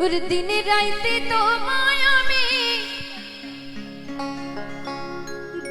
ওর দিনে রাইতে তোমায় আমি।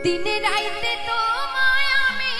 দিনে রাইতে তোমায় আমি।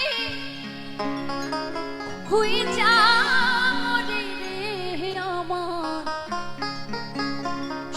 হয়ে যারে রে আমার।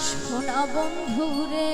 সোনা বন্ধু রে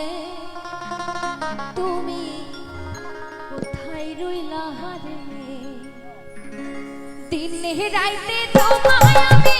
তুমি কোথায় রইলা রে দিনে রাইতে তোমায় আমি।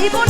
জীবন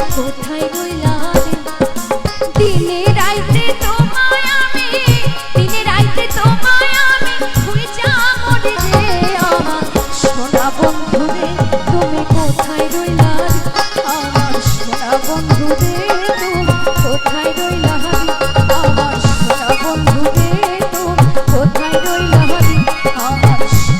我太累了